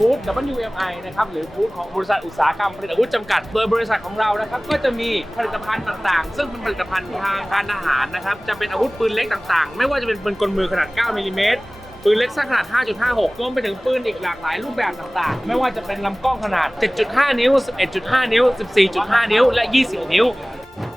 บูธ WMI นะครับหรือบูธของบริษัทอุตสาหกรรมผลิตอาวุธจำกัดโดยบริษัทของเรานะครับก็จะมีผลิตภัณฑ์ต่างๆ ซึ่งเป็นผลิตภัณฑ์ทางการทหารนะครับจะเป็นอาวุธปืนเล็กต่างๆ ไม่ว่าจะเป็นปืนกลมือขนาด 9 มิลลิเมตรปืนเล็กสั้นขนาด 5.56 รวมไปถึงปืนอีกหลากหลายรูปแบบต่างๆ ไม่ว่าจะเป็นลำกล้องขนาด 7.5 นิ้ว 11.5 นิ้ว 14.5 นิ้ว และ 20 นิ้ว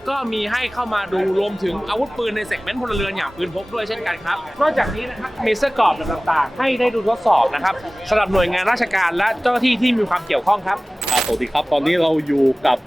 ก็มีให้เข้ามาดูรวมถึงอาวุธปืนในเซกเมนต์พลเรือนอย่างปืนพกด้วยเช่นกันครับ นอกจากนี้นะครับมีเสื้อกรอบแบบต่างๆ ให้ได้ดูทดสอบนะครับสำหรับหน่วยงานราชการและเจ้าหน้าที่ที่มีความเกี่ยวข้องครับอ่าสวัสดีครับ ตอนนี้เราอยู่กับ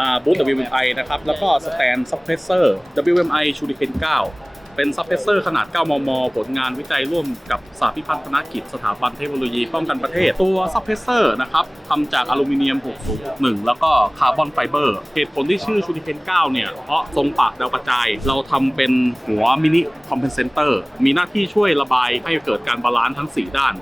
อ่าบูธ WMI นะครับ แล้วก็สแตนซับเพรสเซอร์ WMI ชูริเคน9 เป็นซับเพรสเซอร์ขนาด 9 มม ผลงานวิจัยร่วมกับสาพิพัฒนกิจสถาบันเทคโนโลยีป้องกันประเทศ ตัวซับเพรสเซอร์นะครับทำจากอลูมิเนียม 601แล้วก็คาร์บอนไฟเบอร์ เหตุผลที่ชื่อชูริเคน9 เนี่ย เพราะทรงปากดาวกระจาย เราทำเป็นหัวมินิคอมเพนเซนเตอร์ มีหน้าที่ช่วยระบายให้เกิดการบาลานซ์ทั้ง 4 ด้าน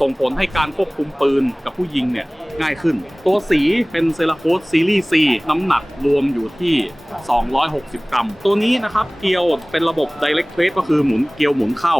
ส่งผลให้การควบคุมปืนกับผู้ยิงเนี่ย ง่ายขึ้น ตัวสีเป็นเซราโคสซีรีส์ C น้ำหนักรวมอยู่ที่ 260 กรัม ตัวนี้นะครับเกียวเป็นระบบ direct trace ก็คือหมุนเกียวหมุนเข้า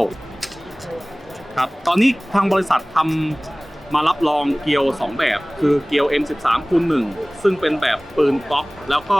ครับตอนนี้ทางบริษัททำมารับรองเกียว 2 แบบ คือเกียว M13 คูณ1ซึ่งเป็นแบบปืนก๊อกแล้วก็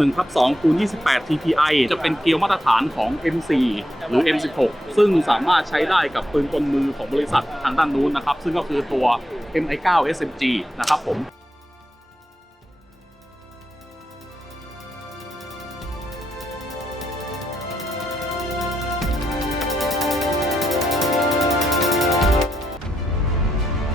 1ทับ2คูณ28 TPI จะเป็นเกียวมาตรฐานของ M4 หรือ M16 ซึ่งสามารถใช้ได้กับปืนกลมือของบริษัททางด้านนู้นนะครับ ซึ่งก็คือตัว MI9 SMG นะครับผม